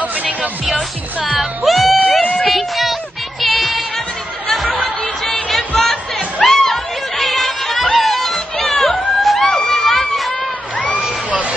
opening of the Ocean Club. Woo! Thank you, thank you. Number one DJ in Boston. We love you, DJ. We love you. We love you.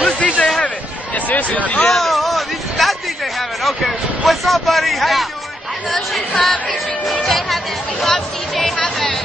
Who's DJ Hevan? Yeah, seriously, Oh, oh, this, that's DJ Hevan. Okay. What's up, buddy? How you doing? The Ocean Club featuring DJ Hevan. We love DJ Hevan.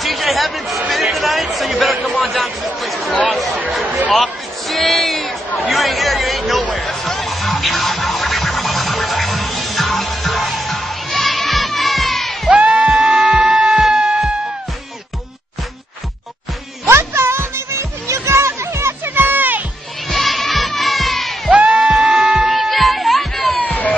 DJ Hevan's spinning tonight, so you better come on down to this place rocks here.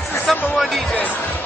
Boston's number one DJ.